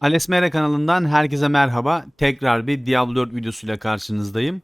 Alesmere kanalından herkese merhaba. Tekrar bir Diablo 4 videosuyla karşınızdayım.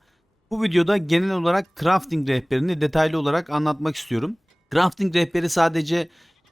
Bu videoda genel olarak crafting rehberini detaylı olarak anlatmak istiyorum. Crafting rehberi sadece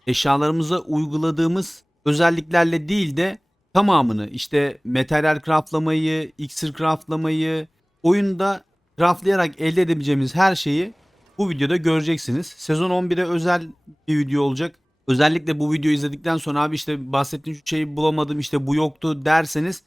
eşyalarımıza uyguladığımız özelliklerle değil de tamamını işte materyal craftlamayı, iksir craftlamayı, oyunda craftlayarak elde edebileceğimiz her şeyi bu videoda göreceksiniz. Sezon 11'e özel bir video olacak. Özellikle bu videoyu izledikten sonra abi işte bahsettiğim şeyi bulamadım işte bu yoktu derseniz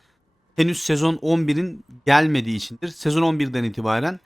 henüz sezon 11'in gelmediği içindir. Sezon 11'den itibaren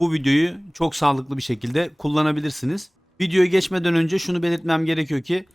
bu videoyu çok sağlıklı bir şekilde kullanabilirsiniz. Videoya geçmeden önce şunu belirtmem gerekiyor ki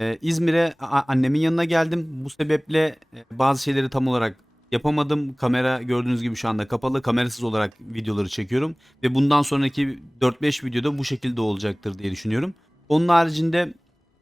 e, İzmir'e annemin yanına geldim. Bu sebeple e, bazı şeyleri tam olarak yapamadım. Kamera gördüğünüz gibi şu anda kapalı. Kamerasız olarak videoları çekiyorum. Ve bundan sonraki 4-5 videoda bu şekilde olacaktır diye düşünüyorum. Onun haricinde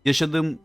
yaşadığım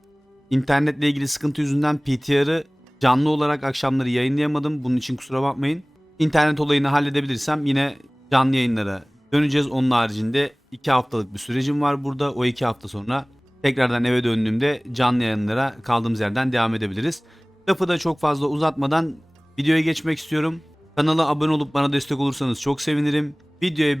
internetle ilgili sıkıntı yüzünden PTR'ı canlı olarak akşamları yayınlayamadım. Bunun için kusura bakmayın. İnternet olayını halledebilirsem yine canlı yayınlara döneceğiz. Onun haricinde 2 haftalık bir sürecim var burada. O 2 hafta sonra tekrardan eve döndüğümde canlı yayınlara kaldığımız yerden devam edebiliriz. Lafı da çok fazla uzatmadan videoya geçmek istiyorum. Kanala abone olup bana destek olursanız çok sevinirim. Videoyu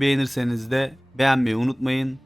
beğenirseniz de beğenmeyi unutmayın.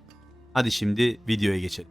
Hadi şimdi videoya geçelim.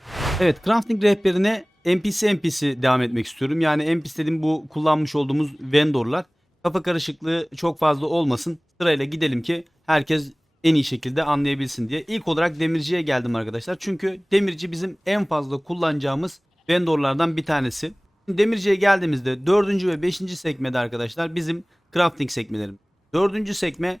Evet, crafting rehberine NPC NPC devam etmek istiyorum. Yani NPC dediğim bu kullanmış olduğumuz vendorlar. Kafa karışıklığı çok fazla olmasın. Sırayla gidelim ki herkes en iyi şekilde anlayabilsin diye. İlk olarak demirciye geldim arkadaşlar. Çünkü demirci bizim en fazla kullanacağımız vendorlardan bir tanesi. Demirciye geldiğimizde 4. ve 5. sekmede arkadaşlar bizim crafting sekmelerimiz. 4. sekme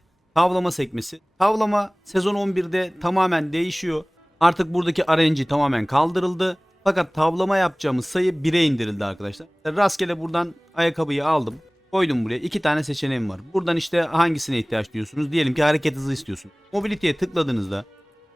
tavlama sekmesi. Tavlama sezon 11'de tamamen değişiyor. Artık buradaki RNG tamamen kaldırıldı. Fakat tavlama yapacağımız sayı 1'e indirildi arkadaşlar. Rastgele buradan ayakkabıyı aldım. Koydum buraya. iki tane seçeneğim var. Buradan işte hangisine ihtiyaç duyuyorsunuz? Diyelim ki hareket hızı istiyorsun. Mobility'ye tıkladığınızda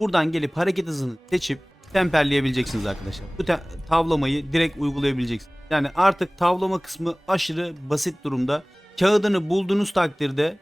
buradan gelip hareket hızını seçip temperleyebileceksiniz arkadaşlar. Bu te- tavlamayı direkt uygulayabileceksiniz. Yani artık tavlama kısmı aşırı basit durumda. Kağıdını bulduğunuz takdirde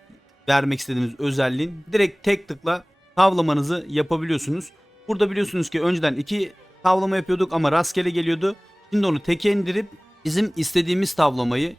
vermek istediğiniz özelliğin direkt tek tıkla tavlamanızı yapabiliyorsunuz. Burada biliyorsunuz ki önceden iki tavlama yapıyorduk ama rastgele geliyordu. Şimdi onu teke indirip bizim istediğimiz tavlamayı,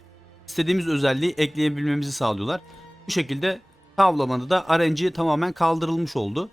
istediğimiz özelliği ekleyebilmemizi sağlıyorlar. Bu şekilde tavlamada da RNG tamamen kaldırılmış oldu.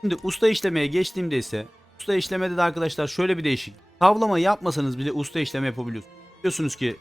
Şimdi usta işlemeye geçtiğimde ise usta işlemede de arkadaşlar şöyle bir değişik. Tavlama yapmasanız bile usta işleme yapabiliyorsunuz. Biliyorsunuz ki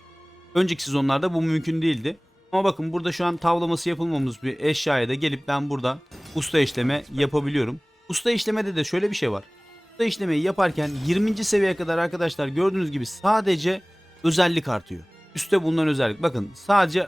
önceki sezonlarda bu mümkün değildi. Ama bakın burada şu an tavlaması yapılmamış bir eşyaya da gelip ben burada usta işleme yapabiliyorum. Usta işlemede de şöyle bir şey var. Usta işlemeyi yaparken 20. seviyeye kadar arkadaşlar gördüğünüz gibi sadece özellik artıyor. Üste bulunan özellik. Bakın sadece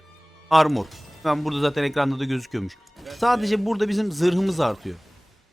armor. Ben burada zaten ekranda da gözüküyormuş. Sadece burada bizim zırhımız artıyor.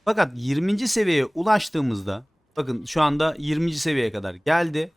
Fakat 20. seviyeye ulaştığımızda bakın şu anda 20. seviyeye kadar geldi.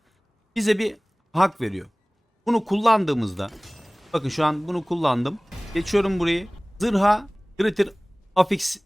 Bize bir hak veriyor. Bunu kullandığımızda bakın şu an bunu kullandım. Geçiyorum burayı. Zırha Greater Affix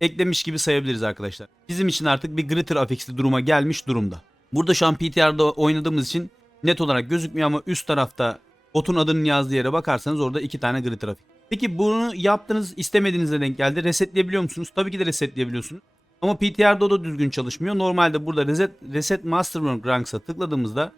eklemiş gibi sayabiliriz arkadaşlar. Bizim için artık bir Greater Affix'li duruma gelmiş durumda. Burada şu an PTR'da oynadığımız için net olarak gözükmüyor ama üst tarafta botun adının yazdığı yere bakarsanız orada iki tane Greater Affix. Peki bunu yaptınız istemediğinizde denk geldi. Resetleyebiliyor musunuz? Tabii ki de resetleyebiliyorsunuz. Ama PTR'da o da düzgün çalışmıyor. Normalde burada Reset, reset Masterwork Ranks'a tıkladığımızda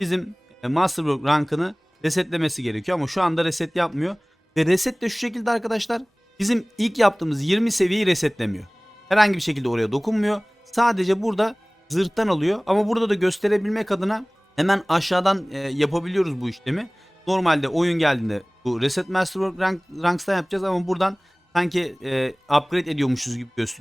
bizim e, Masterwork rankını resetlemesi gerekiyor. Ama şu anda reset yapmıyor. Ve reset de şu şekilde arkadaşlar. Bizim ilk yaptığımız 20 seviyeyi resetlemiyor. Herhangi bir şekilde oraya dokunmuyor. Sadece burada zırhtan alıyor. Ama burada da gösterebilmek adına hemen aşağıdan e, yapabiliyoruz bu işlemi. Normalde oyun geldiğinde bu Reset Masterwork rank, Ranks'tan yapacağız ama buradan sanki e, upgrade ediyormuşuz gibi göz-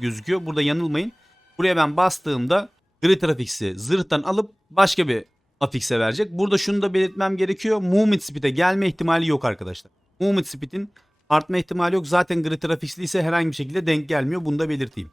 gözüküyor. Burada yanılmayın. Buraya ben bastığımda Greater Affix'i zırhtan alıp başka bir affix'e verecek. Burada şunu da belirtmem gerekiyor. Movement Speed'e gelme ihtimali yok arkadaşlar. Movement Speed'in artma ihtimali yok. Zaten Greater Affix'li ise herhangi bir şekilde denk gelmiyor. Bunu da belirteyim.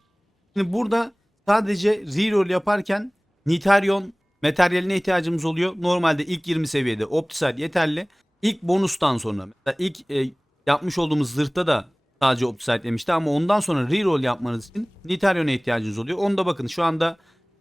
Şimdi burada sadece reroll yaparken Nitarion materyaline ihtiyacımız oluyor. Normalde ilk 20 seviyede Opticide yeterli. İlk bonustan sonra mesela ilk e, yapmış olduğumuz zırhta da sadece Opticide demişti ama ondan sonra reroll yapmanız için Nitarion'a ihtiyacınız oluyor. Onu da bakın şu anda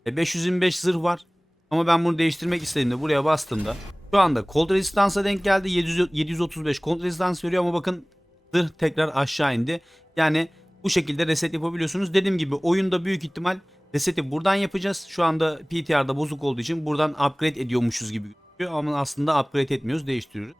e, 525 zırh var. Ama ben bunu değiştirmek istediğimde buraya bastığımda Şu anda cold resistance'a denk geldi. 700, 735 cold resistance veriyor ama bakın zırh tekrar aşağı indi. Yani bu şekilde reset yapabiliyorsunuz. Dediğim gibi oyunda büyük ihtimal reseti buradan yapacağız. Şu anda PTR'da bozuk olduğu için buradan upgrade ediyormuşuz gibi gözüküyor. Ama aslında upgrade etmiyoruz değiştiriyoruz.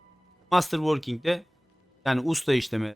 Master Working'de yani usta işleme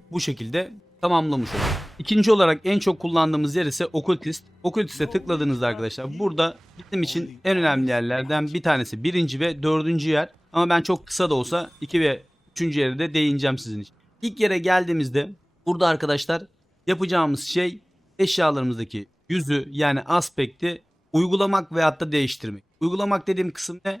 bu şekilde tamamlamış olduk. İkinci olarak en çok kullandığımız yer ise Occultist. Occultist'e tıkladığınızda arkadaşlar burada bizim için en önemli yerlerden bir tanesi birinci ve dördüncü yer. Ama ben çok kısa da olsa iki ve üçüncü yere de değineceğim sizin için. İlk yere geldiğimizde burada arkadaşlar yapacağımız şey eşyalarımızdaki yüzü yani aspekti uygulamak veyahut da değiştirmek. Uygulamak dediğim kısım ne?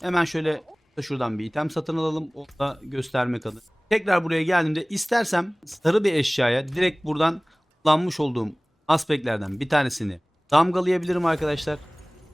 Hemen şöyle şuradan bir item satın alalım. Onu da göstermek adına. Tekrar buraya geldiğimde istersem sarı bir eşyaya direkt buradan kullanmış olduğum aspektlerden bir tanesini damgalayabilirim arkadaşlar.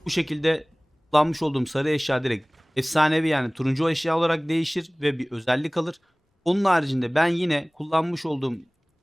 Bu şekilde kullanmış olduğum sarı eşya direkt efsanevi yani turuncu eşya olarak değişir ve bir özellik alır. Onun haricinde ben yine kullanmış olduğum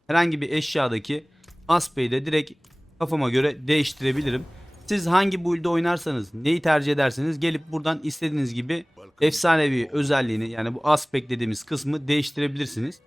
herhangi bir eşyadaki aspekti de direkt kafama göre değiştirebilirim. Siz hangi build'de oynarsanız, neyi tercih ederseniz gelip buradan istediğiniz gibi efsanevi özelliğini yani bu aspect dediğimiz kısmı değiştirebilirsiniz.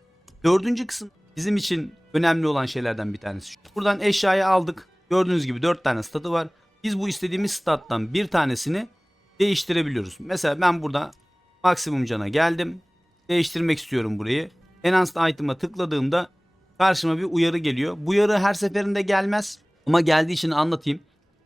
Dördüncü kısım bizim için önemli olan şeylerden bir tanesi. Buradan eşyayı aldık. Gördüğünüz gibi 4 tane statı var. Biz bu istediğimiz stat'tan bir tanesini değiştirebiliyoruz. Mesela ben burada maksimum cana geldim. Değiştirmek istiyorum burayı. Enhanced item'a tıkladığımda karşıma bir uyarı geliyor. Bu uyarı her seferinde gelmez ama geldiği için anlatayım.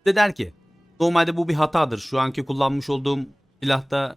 Size der ki normalde bu bir hatadır. Şu anki kullanmış olduğum silahta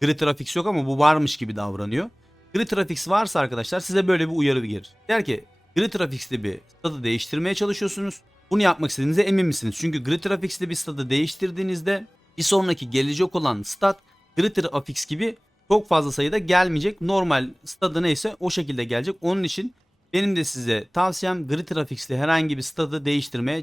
grid trafix yok ama bu varmış gibi davranıyor. Grid trafix varsa arkadaşlar size böyle bir uyarı gelir. Der ki grid trafix'te bir stadı değiştirmeye çalışıyorsunuz. Bunu yapmak istediğinize emin misiniz? Çünkü grid trafix'te bir stadı değiştirdiğinizde bir sonraki gelecek olan stat grid trafix gibi çok fazla sayıda gelmeyecek. Normal stadı neyse o şekilde gelecek. Onun için benim de size tavsiyem grid trafix'te herhangi bir stadı değiştirmeye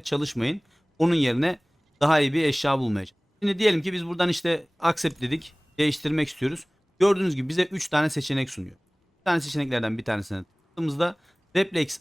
çalışmayın. Onun yerine daha iyi bir eşya bulmaya. Şimdi diyelim ki biz buradan işte accept dedik. Değiştirmek istiyoruz. Gördüğünüz gibi bize 3 tane seçenek sunuyor. Bir tane seçeneklerden bir tanesine tıkladığımızda reflex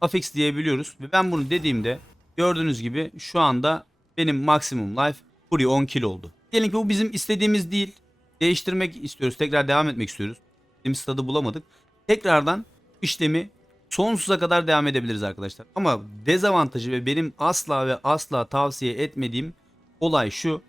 affix diyebiliyoruz. Ve ben bunu dediğimde gördüğünüz gibi şu anda benim maksimum life free 10 kill oldu. Diyelim ki bu bizim istediğimiz değil. Değiştirmek istiyoruz. Tekrar devam etmek istiyoruz. İstediğimiz stadı bulamadık. Tekrardan işlemi sonsuza kadar devam edebiliriz arkadaşlar. Ama dezavantajı ve benim asla ve asla tavsiye etmediğim olay şu.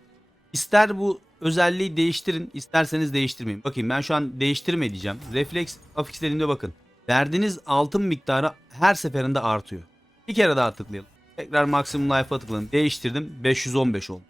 İster bu özelliği değiştirin, isterseniz değiştirmeyin. Bakayım ben şu an değiştirme diyeceğim. Reflex affix dediğimde bakın. Verdiğiniz altın miktarı her seferinde artıyor. Bir kere daha tıklayalım. Tekrar maksimum life'a tıkladım. Değiştirdim. 515 oldu.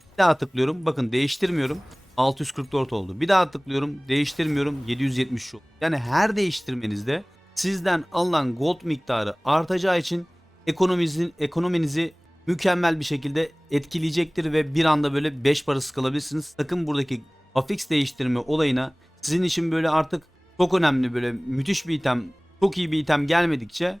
Bir daha tıklıyorum. Bakın değiştirmiyorum. 644 oldu. Bir daha tıklıyorum. Değiştirmiyorum. 773 oldu. Yani her değiştirmenizde sizden alınan gold miktarı artacağı için ekonominizin ekonominizi mükemmel bir şekilde etkileyecektir ve bir anda böyle 5 parası kalabilirsiniz. Sakın buradaki afix değiştirme olayına sizin için böyle artık çok önemli böyle müthiş bir item, çok iyi bir item gelmedikçe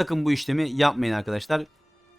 sakın bu işlemi yapmayın arkadaşlar.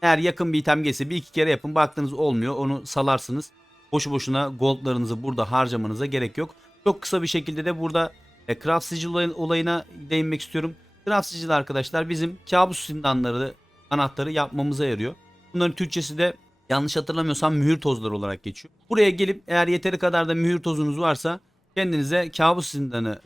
Eğer yakın bir item gelse bir iki kere yapın baktınız olmuyor onu salarsınız. Boşu boşuna goldlarınızı burada harcamanıza gerek yok. Çok kısa bir şekilde de burada e, craft olay- olayına değinmek istiyorum. Craft sigil arkadaşlar bizim kabus zindanları anahtarı yapmamıza yarıyor. Bunların Türkçesi de yanlış hatırlamıyorsam mühür tozları olarak geçiyor. Buraya gelip eğer yeteri kadar da mühür tozunuz varsa kendinize kabus zindanı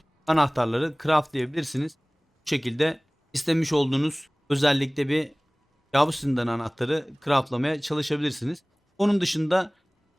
anahtarları craftlayabilirsiniz. Bu şekilde istemiş olduğunuz özellikle bir kabus zindanı anahtarı craftlamaya çalışabilirsiniz. Onun dışında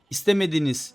istemediğiniz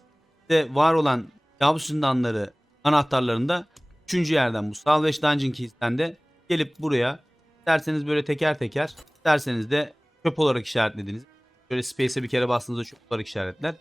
de var olan kabus zindanları anahtarlarında üçüncü yerden bu Salvage Dungeon Keys'ten de gelip buraya isterseniz böyle teker teker isterseniz de çöp olarak işaretlediğiniz şöyle space'e bir kere bastığınızda çöp olarak işaretler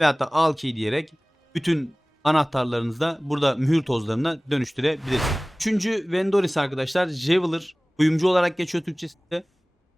ve hatta al key diyerek bütün anahtarlarınızda burada mühür tozlarına dönüştürebilirsiniz. Üçüncü Vendoris arkadaşlar Javeler kuyumcu olarak geçiyor Türkçesinde.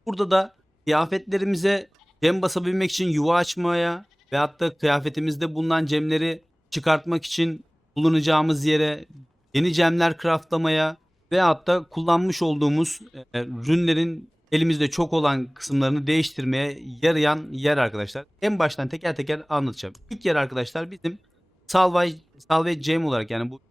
Burada da kıyafetlerimize gem basabilmek için yuva açmaya ve hatta kıyafetimizde bulunan gemleri çıkartmak için bulunacağımız yere yeni gemler craftlamaya ve hatta kullanmış olduğumuz e, rünlerin elimizde çok olan kısımlarını değiştirmeye yarayan yer arkadaşlar. En baştan teker teker anlatacağım. İlk yer arkadaşlar bizim salvay, salvage gem olarak yani bu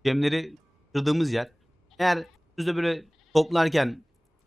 gemleri kırdığımız yer. Eğer sizde böyle toplarken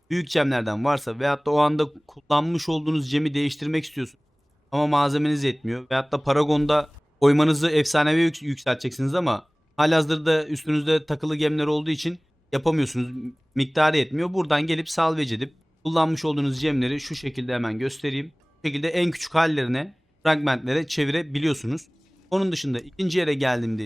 büyük gemlerden varsa veyahut da o anda kullanmış olduğunuz gemi değiştirmek istiyorsunuz ama malzemeniz yetmiyor veyahut da Paragon'da oymanızı efsanevi yük- yükselteceksiniz ama halihazırda üstünüzde takılı gemler olduğu için yapamıyorsunuz. Miktarı yetmiyor. Buradan gelip salvage edip kullanmış olduğunuz gemleri şu şekilde hemen göstereyim. Bu şekilde en küçük hallerine fragmentlere çevirebiliyorsunuz. Onun dışında ikinci yere geldiğimde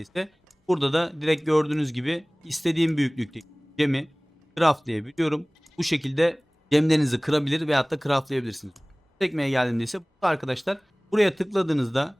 ise burada da direkt gördüğünüz gibi istediğim büyüklükteki gemi craftlayabiliyorum. Bu şekilde gemlerinizi kırabilir veyahut da craftlayabilirsiniz. Sekmeye geldiğimde ise arkadaşlar buraya tıkladığınızda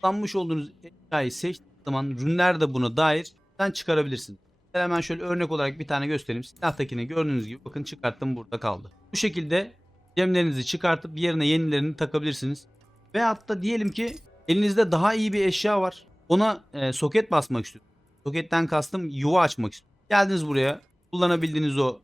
kullanmış olduğunuz eşyayı seçtiğiniz zaman rünler de buna dair sen çıkarabilirsiniz. Ben hemen şöyle örnek olarak bir tane göstereyim. Silahtakini gördüğünüz gibi bakın çıkarttım burada kaldı. Bu şekilde gemlerinizi çıkartıp yerine yenilerini takabilirsiniz. Veyahut da diyelim ki elinizde daha iyi bir eşya var. Ona e, soket basmak istiyorsunuz. Soketten kastım yuva açmak istiyorsunuz. Geldiniz buraya kullanabildiğiniz o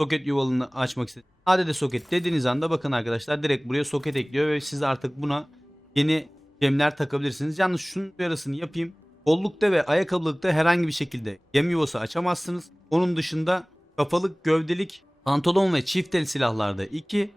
soket yuvalını açmak istediniz. ADD soket dediğiniz anda bakın arkadaşlar direkt buraya soket ekliyor ve siz artık buna yeni gemler takabilirsiniz. Yalnız şunun uyarısını yapayım. Kollukta ve ayakkabılıkta herhangi bir şekilde gem yuvası açamazsınız. Onun dışında kafalık, gövdelik, pantolon ve çift el silahlarda 2,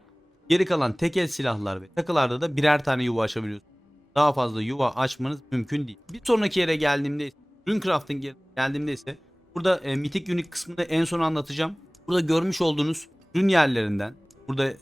geri kalan tek el silahlar ve takılarda da birer tane yuva açabiliyorsunuz. Daha fazla yuva açmanız mümkün değil. Bir sonraki yere geldiğimde Rune geldiğimde ise burada e, Mythic Unique kısmını en son anlatacağım. Burada görmüş olduğunuz rün yerlerinden burada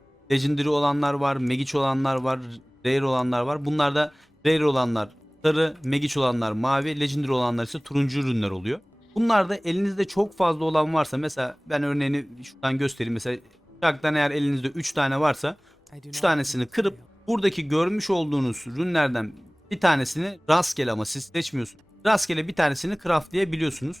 Legendary olanlar var, Magic olanlar var, Rare olanlar var. Bunlar da Rare olanlar sarı, Magic olanlar mavi, Legendary olanlar ise turuncu ürünler oluyor. Bunlar da elinizde çok fazla olan varsa mesela ben örneğini şuradan göstereyim. Mesela uçaktan eğer elinizde 3 tane varsa 3 tanesini kırıp buradaki görmüş olduğunuz ürünlerden bir tanesini rastgele ama siz seçmiyorsunuz. Rastgele bir tanesini craftlayabiliyorsunuz.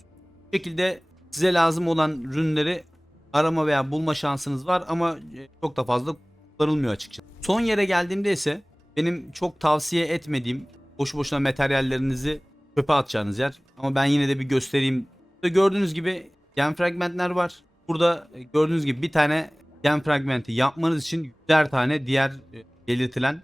Bu şekilde size lazım olan ürünleri arama veya bulma şansınız var ama e, çok da fazla kullanılmıyor açıkçası. Son yere geldiğimde ise benim çok tavsiye etmediğim boşu boşuna materyallerinizi çöpe atacağınız yer. Ama ben yine de bir göstereyim. Burada gördüğünüz gibi gen fragmentler var. Burada e, gördüğünüz gibi bir tane gen fragmenti yapmanız için yüzler tane diğer e, belirtilen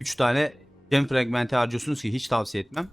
3 tane gen fragmenti harcıyorsunuz ki hiç tavsiye etmem.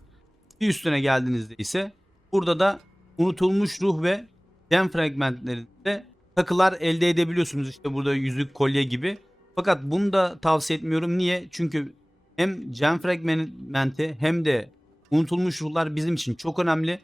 Bir üstüne geldiğinizde ise burada da unutulmuş ruh ve gen fragmentlerinde takılar elde edebiliyorsunuz. İşte burada yüzük, kolye gibi. Fakat bunu da tavsiye etmiyorum. Niye? Çünkü hem gen fragmenti hem de unutulmuş ruhlar bizim için çok önemli.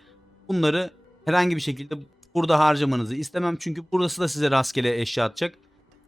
Bunları herhangi bir şekilde burada harcamanızı istemem. Çünkü burası da size rastgele eşya atacak.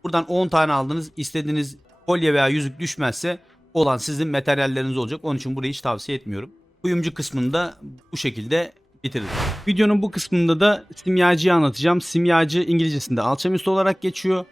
Buradan 10 tane aldınız. istediğiniz kolye veya yüzük düşmezse olan sizin materyalleriniz olacak. Onun için burayı hiç tavsiye etmiyorum. Kuyumcu kısmını da bu şekilde bitiririz. Videonun bu kısmında da simyacıyı anlatacağım. Simyacı İngilizcesinde alchemist olarak geçiyor.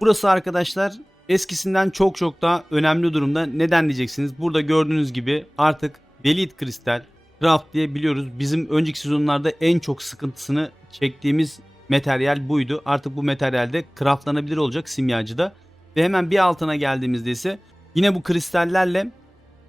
Burası arkadaşlar eskisinden çok çok daha önemli durumda. Neden diyeceksiniz? Burada gördüğünüz gibi artık Belit kristal craft diye biliyoruz. Bizim önceki sezonlarda en çok sıkıntısını çektiğimiz materyal buydu. Artık bu materyalde craftlanabilir olacak simyacıda. Ve hemen bir altına geldiğimizde ise yine bu kristallerle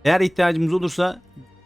eğer ihtiyacımız olursa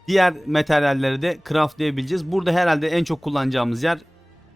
diğer materyalleri de craftlayabileceğiz. Burada herhalde en çok kullanacağımız yer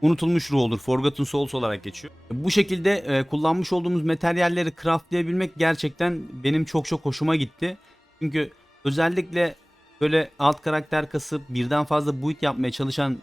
unutulmuş ruh olur. Forgotten Souls olarak geçiyor. Bu şekilde e, kullanmış olduğumuz materyalleri craftlayabilmek gerçekten benim çok çok hoşuma gitti. Çünkü özellikle böyle alt karakter kasıp birden fazla build yapmaya çalışan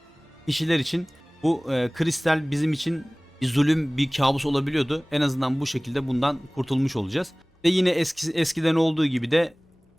kişiler için bu e, kristal bizim için bir zulüm, bir kabus olabiliyordu. En azından bu şekilde bundan kurtulmuş olacağız. Ve yine eski, eskiden olduğu gibi de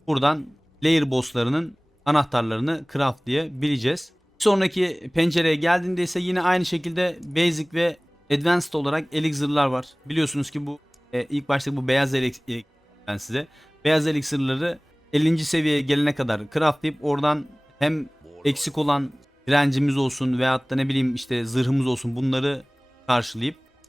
buradan layer bosslarının anahtarlarını craftlayabileceğiz. Sonraki pencereye geldiğinde ise yine aynı şekilde basic ve advanced olarak elixir'lar var. Biliyorsunuz ki bu e, ilk başta bu beyaz elixir ben size. Beyaz elixir'ları 50. seviyeye gelene kadar craftlayıp oradan hem eksik olan direncimiz olsun veyahut da ne bileyim işte zırhımız olsun bunları karşılayıp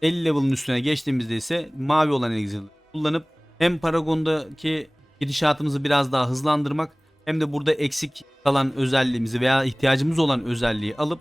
50 level'ın üstüne geçtiğimizde ise mavi olan elixir'ları kullanıp hem Paragon'daki gidişatımızı biraz daha hızlandırmak hem de burada eksik kalan özelliğimizi veya ihtiyacımız olan özelliği alıp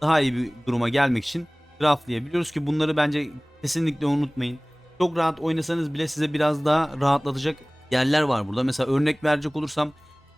daha iyi bir duruma gelmek için craftlayabiliyoruz ki bunları bence kesinlikle unutmayın. Çok rahat oynasanız bile size biraz daha rahatlatacak yerler var burada. Mesela örnek verecek olursam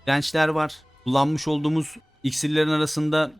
dirençler var. Kullanmış olduğumuz iksirlerin arasında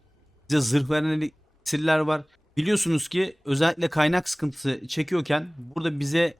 bize zırh veren iksirler var. Biliyorsunuz ki özellikle kaynak sıkıntısı çekiyorken burada bize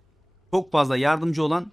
çok fazla yardımcı olan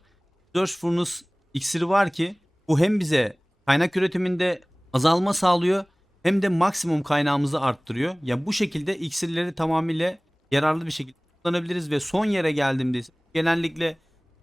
Search Furnace iksiri var ki bu hem bize kaynak üretiminde azalma sağlıyor hem de maksimum kaynağımızı arttırıyor. Ya bu şekilde iksirleri tamamıyla yararlı bir şekilde kullanabiliriz ve son yere geldiğimde genellikle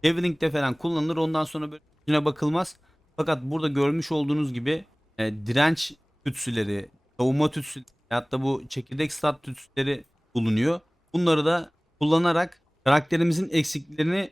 leveling'de falan kullanılır. Ondan sonra böyle üstüne bakılmaz. Fakat burada görmüş olduğunuz gibi e, direnç tütsüleri, savunma tütsü hatta bu çekirdek stat tütsüleri bulunuyor. Bunları da kullanarak karakterimizin eksiklerini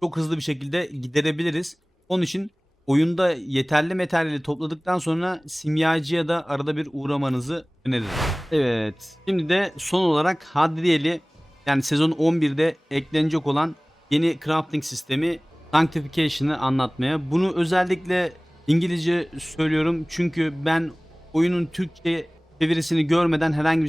çok hızlı bir şekilde giderebiliriz. Onun için oyunda yeterli materyali topladıktan sonra simyacıya da arada bir uğramanızı öneririm. Evet. Şimdi de son olarak Hadriyeli yani sezon 11'de eklenecek olan yeni crafting sistemi Sanctification'ı anlatmaya. Bunu özellikle İngilizce söylüyorum çünkü ben oyunun Türkçe çevirisini görmeden herhangi bir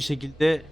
şekilde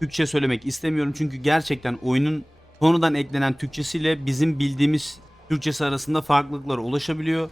Türkçe söylemek istemiyorum. Çünkü gerçekten oyunun sonradan eklenen Türkçesiyle bizim bildiğimiz Türkçesi arasında farklılıklar ulaşabiliyor.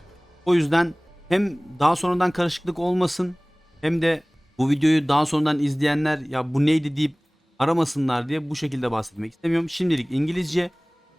O yüzden hem daha sonradan karışıklık olmasın hem de bu videoyu daha sonradan izleyenler ya bu neydi deyip aramasınlar diye bu şekilde bahsetmek istemiyorum. Şimdilik İngilizce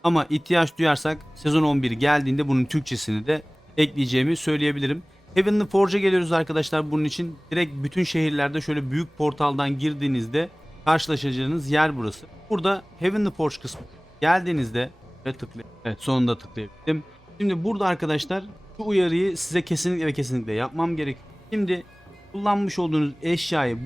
ama ihtiyaç duyarsak sezon 11 geldiğinde bunun Türkçesini de ekleyeceğimi söyleyebilirim. Heavenly Forge'a geliyoruz arkadaşlar bunun için. Direkt bütün şehirlerde şöyle büyük portaldan girdiğinizde karşılaşacağınız yer burası. Burada Heavenly Forge kısmı geldiğinizde ve tıklayın. Evet sonunda tıklayabildim. Şimdi burada arkadaşlar şu uyarıyı size kesinlikle ve kesinlikle yapmam gerekiyor. Şimdi kullanmış olduğunuz eşyayı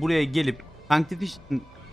buraya gelip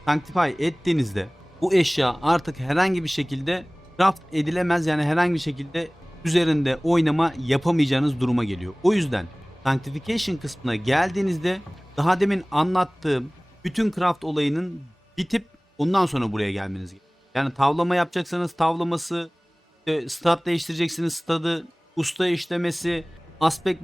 Sanctify ettiğinizde bu eşya artık herhangi bir şekilde craft edilemez yani herhangi bir şekilde üzerinde oynama yapamayacağınız duruma geliyor. O yüzden Sanctification kısmına geldiğinizde daha demin anlattığım bütün craft olayının bitip ondan sonra buraya gelmeniz gerekiyor. Yani tavlama yapacaksanız tavlaması, işte stat değiştireceksiniz stadı, usta işlemesi, aspect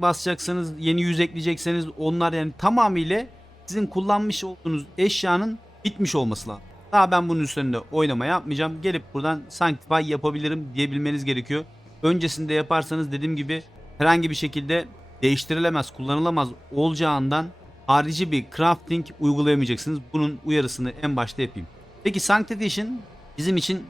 basacaksanız, yeni yüz ekleyecekseniz onlar yani tamamıyla sizin kullanmış olduğunuz eşyanın bitmiş olması lazım. Daha ben bunun üzerinde oynama yapmayacağım. Gelip buradan Sanctify yapabilirim diyebilmeniz gerekiyor. Öncesinde yaparsanız dediğim gibi herhangi bir şekilde değiştirilemez, kullanılamaz olacağından harici bir crafting uygulayamayacaksınız. Bunun uyarısını en başta yapayım. Peki Sanctification bizim için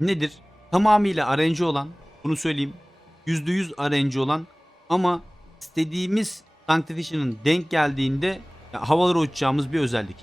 nedir? Tamamıyla RNG olan, bunu söyleyeyim. %100 RNG olan ama istediğimiz Sanctification'ın denk geldiğinde ya, havalara uçacağımız bir özellik.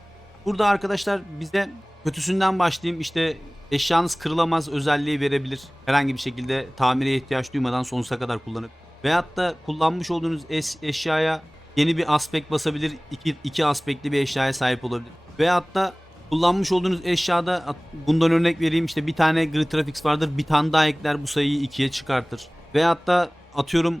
Burada arkadaşlar bize kötüsünden başlayayım. İşte eşyanız kırılamaz özelliği verebilir. Herhangi bir şekilde tamire ihtiyaç duymadan sonsuza kadar kullanıp veyahut da kullanmış olduğunuz es- eşyaya yeni bir aspekt basabilir. iki, iki aspektli bir eşyaya sahip olabilir. Veyahut da kullanmış olduğunuz eşyada bundan örnek vereyim işte bir tane Grid vardır bir tane daha ekler bu sayıyı ikiye çıkartır. Veyahut da atıyorum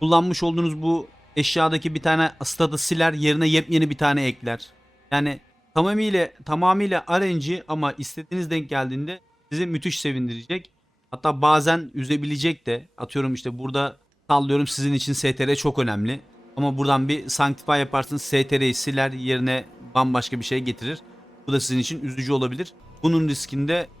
kullanmış olduğunuz bu eşyadaki bir tane stadı siler yerine yepyeni bir tane ekler. Yani tamamıyla tamamıyla RNG ama istediğiniz denk geldiğinde sizi müthiş sevindirecek. Hatta bazen üzebilecek de atıyorum işte burada sallıyorum sizin için STR çok önemli. Ama buradan bir Sanctify yaparsınız STR'yi siler yerine bambaşka bir şey getirir. Bu da sizin için üzücü olabilir. Bunun riskinde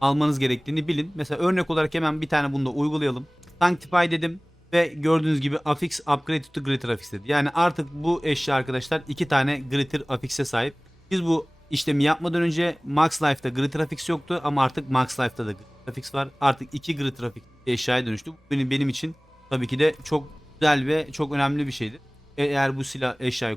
almanız gerektiğini bilin. Mesela örnek olarak hemen bir tane bunu da uygulayalım. Sanctify dedim ve gördüğünüz gibi affix upgrade to glitter affix dedi. Yani artık bu eşya arkadaşlar iki tane glitter affix'e sahip. Biz bu işlemi yapmadan önce Max Life'da glitter affix yoktu ama artık Max Life'da da glitter affix var. Artık iki glitter affix eşyaya dönüştü. Bu benim, benim için tabii ki de çok güzel ve çok önemli bir şeydir. Eğer bu silah eşyayı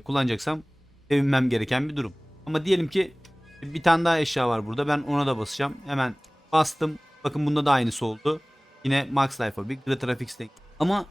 kullanacaksam sevinmem gereken bir durum. Ama diyelim ki bir tane daha eşya var burada. Ben ona da basacağım. Hemen bastım. Bakın bunda da aynısı oldu. Yine Max Life'a bir Glitter Affix denk. Ama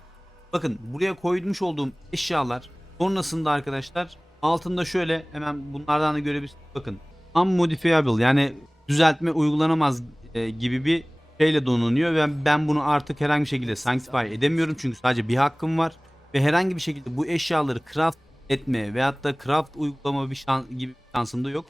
bakın buraya koymuş olduğum eşyalar sonrasında arkadaşlar altında şöyle hemen bunlardan da görebilirsiniz. Bakın unmodifiable yani düzeltme uygulanamaz e, gibi bir şeyle donanıyor ve ben bunu artık herhangi bir şekilde sanctify edemiyorum çünkü sadece bir hakkım var ve herhangi bir şekilde bu eşyaları craft etme veyahut da craft uygulama bir şans gibi bir şansım da yok.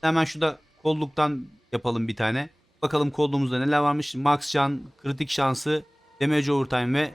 Hemen şurada kolluktan yapalım bir tane. Bakalım kolluğumuzda neler varmış. Max can, kritik şansı, damage overtime ve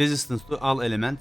resistance to all element.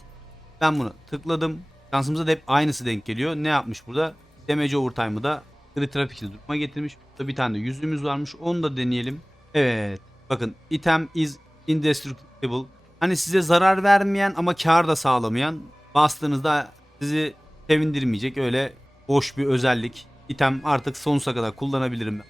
Ben bunu tıkladım. Şansımıza da hep aynısı denk geliyor. Ne yapmış burada? Damage overtime'ı da grid trafikli duruma getirmiş. Burada bir tane de yüzüğümüz varmış. Onu da deneyelim. Evet. Bakın item is indestructible. Hani size zarar vermeyen ama kar da sağlamayan. Bastığınızda sizi sevindirmeyecek öyle boş bir özellik. İtem artık sonsuza kadar kullanabilirim.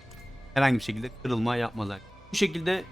Herhangi bir şekilde kırılma yapmazlar. Bu şekilde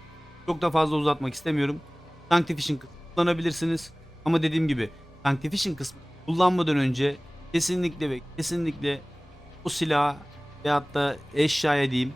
çok da fazla uzatmak istemiyorum. Sanctification kısmı kullanabilirsiniz. Ama dediğim gibi Sanctification kısmı kullanmadan önce kesinlikle ve kesinlikle o silah veyahut da eşyaya diyeyim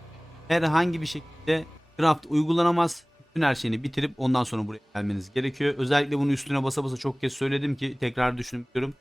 herhangi bir şekilde craft uygulanamaz. Bütün her şeyini bitirip ondan sonra buraya gelmeniz gerekiyor. Özellikle bunu üstüne basa basa çok kez söyledim ki tekrar düşünüyorum.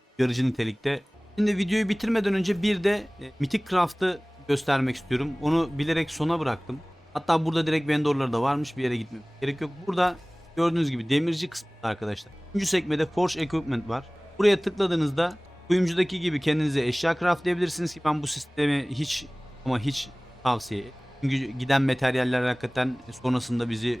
Yarıcı nitelikte Şimdi videoyu bitirmeden önce bir de e, Mythic Craft'ı göstermek istiyorum. Onu bilerek sona bıraktım. Hatta burada direkt vendorları da varmış bir yere gitmem gerek yok. Burada gördüğünüz gibi demirci kısmı arkadaşlar. Üçüncü sekmede Forge Equipment var. Buraya tıkladığınızda kuyumcudaki gibi kendinize eşya craftlayabilirsiniz ki ben bu sistemi hiç ama hiç tavsiye. Çünkü giden materyaller hakikaten sonrasında bizi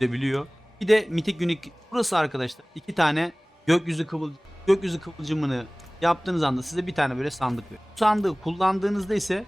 üzebiliyor. Bir de Mythic Unique burası arkadaşlar. iki tane gökyüzü kıvıl gökyüzü kıvılcımını yaptığınız anda size bir tane böyle sandık veriyor. Bu sandığı kullandığınızda ise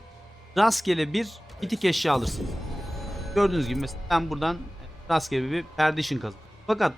rastgele bir Mythic eşya alırsınız. Gördüğünüz gibi mesela ben buradan rastgele bir perdition kazandım. Fakat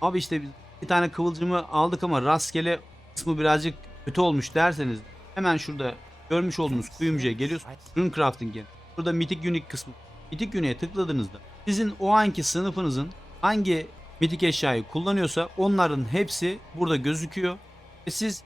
abi işte bir tane kıvılcımı aldık ama rastgele kısmı birazcık kötü olmuş derseniz hemen şurada görmüş olduğunuz kuyumcuya geliyorsunuz. Rune Crafting'e. Burada Mythic Unique kısmı. Mythic Unique'e tıkladığınızda sizin o anki sınıfınızın hangi mitik eşyayı kullanıyorsa onların hepsi burada gözüküyor. Ve siz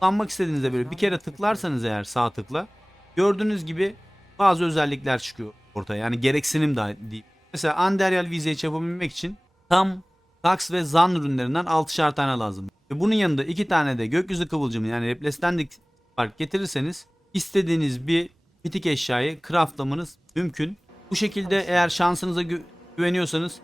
kullanmak istediğinizde böyle bir kere tıklarsanız eğer sağ tıkla gördüğünüz gibi bazı özellikler çıkıyor ortaya. Yani gereksinim da değil. Mesela Anderyal VZH yapabilmek için tam Dax ve Zan ürünlerinden 6'şar tane lazım. Ve bunun yanında iki tane de gökyüzü kıvılcımı yani Reples'ten fark getirirseniz istediğiniz bir mitik eşyayı craftlamanız mümkün. Bu şekilde eğer şansınıza gü- güveniyorsanız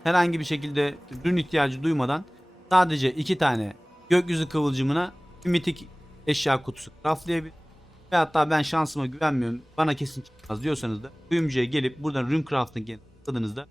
herhangi bir şekilde ürün ihtiyacı duymadan sadece iki tane gökyüzü kıvılcımına bir mitik eşya kutusu craftlayabilir. Ve hatta ben şansıma güvenmiyorum bana kesin çıkmaz diyorsanız da kuyumcuya gelip buradan Rune Crafting'e tıkladığınızda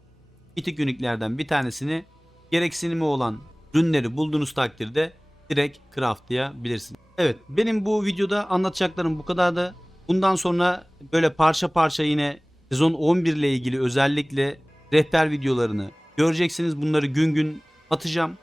mitik uniklerden bir tanesini gereksinimi olan ürünleri bulduğunuz takdirde direkt craftlayabilirsiniz. Evet benim bu videoda anlatacaklarım bu kadar da bundan sonra böyle parça parça yine sezon 11 ile ilgili özellikle rehber videolarını göreceksiniz. Bunları gün gün atacağım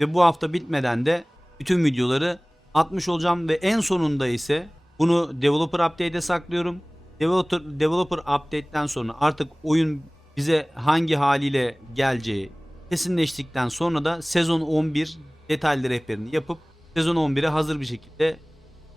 ve bu hafta bitmeden de bütün videoları atmış olacağım ve en sonunda ise bunu developer update'e saklıyorum. Developer, developer update'ten sonra artık oyun bize hangi haliyle geleceği kesinleştikten sonra da sezon 11 detaylı rehberini yapıp sezon 11'e hazır bir şekilde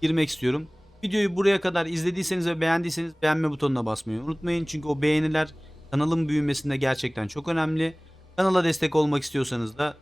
girmek istiyorum. Videoyu buraya kadar izlediyseniz ve beğendiyseniz beğenme butonuna basmayı unutmayın. Çünkü o beğeniler kanalın büyümesinde gerçekten çok önemli. Kanala destek olmak istiyorsanız da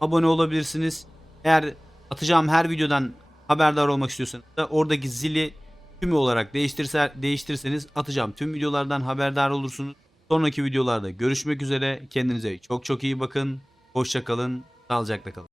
abone olabilirsiniz. Eğer atacağım her videodan haberdar olmak istiyorsanız da oradaki zili tümü olarak değiştirse, değiştirirseniz atacağım tüm videolardan haberdar olursunuz. Sonraki videolarda görüşmek üzere. Kendinize çok çok iyi bakın. Hoşça kalın. Sağlıcakla kalın.